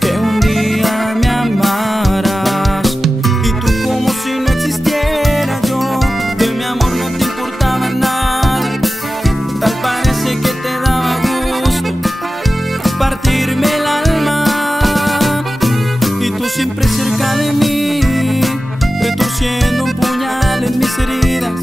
que un día me amaras y tú como si no existiera yo de mi amor no te importaba nada. Tal parece que te daba gusto partirme el alma. Y tú siempre cerca de mí retorciendo un puñal en mis heridas.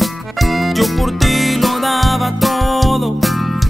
Yo por ti lo daba todo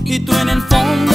y tú en el fondo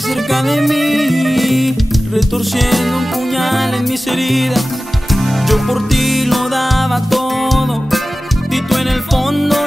cerca de mí, retorciendo un puñal en mis heridas. Yo por ti lo daba todo y tú en el fondo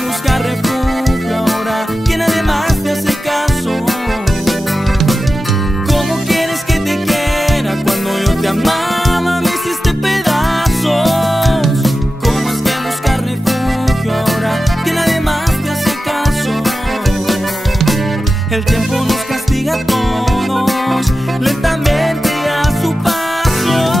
El tiempo nos castiga a todos, lentamente a su paso.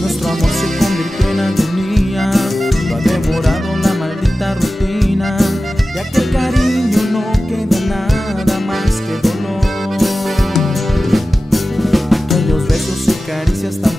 Nuestro amor se convirtió en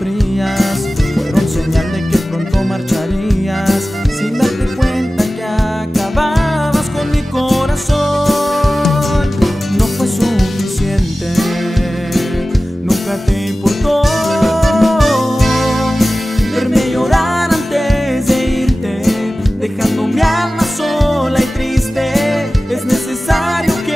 fueron señal de que pronto marcharía.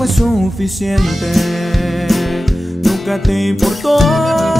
fue suficiente. Nunca te importó.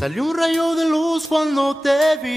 Salió un rayo de luz cuando te vi.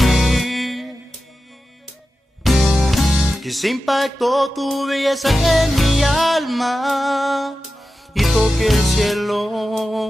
Que se impactó tu belleza en mi alma y toqué el cielo.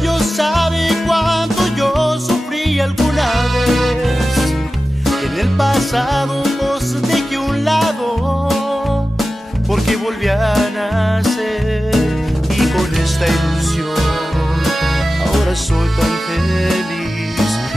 Dios sabe cuánto yo sufrí alguna vez. En el pasado los dejé a un lado, porque volví a nacer. Y con esta ilusión, ahora soy tan feliz,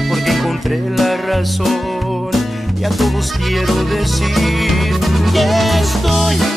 porque encontré la razón. Y a todos quiero decir que estoy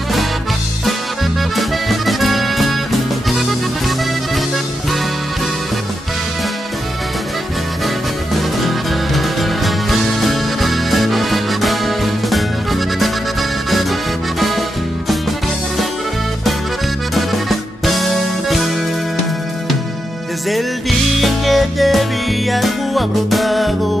algo ha brotado.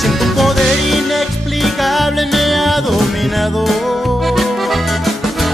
Siento un poder inexplicable me ha dominado.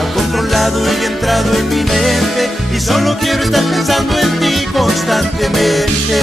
Ha controlado y entrado en mi mente Y solo quiero estar pensando en ti constantemente.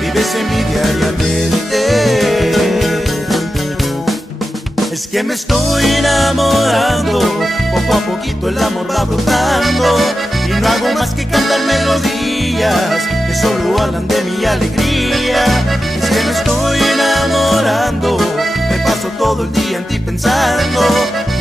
Vives en mí diariamente es que me estoy enamorando, poco a poquito el amor va brotando y no hago más que cantar melodías que solo hablan de mi alegría. Es que me estoy enamorando, me paso todo el día en ti pensando,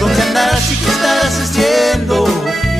dónde andarás y qué estarás haciendo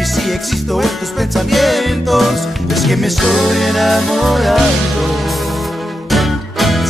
y si existo en tus pensamientos. Es que me estoy enamorando.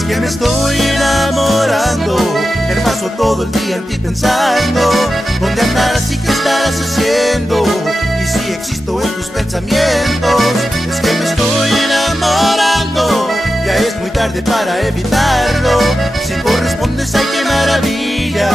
Que me estoy enamorando. Me paso todo el día en ti pensando ¿Dónde andarás y qué estarás haciendo? Y si existo en tus pensamientos Es que me estoy enamorando. Ya es muy tarde para evitarlo. Si correspondes ay qué maravilla.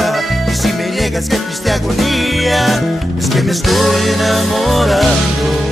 Y si me niegas qué triste agonía. Es que me estoy enamorando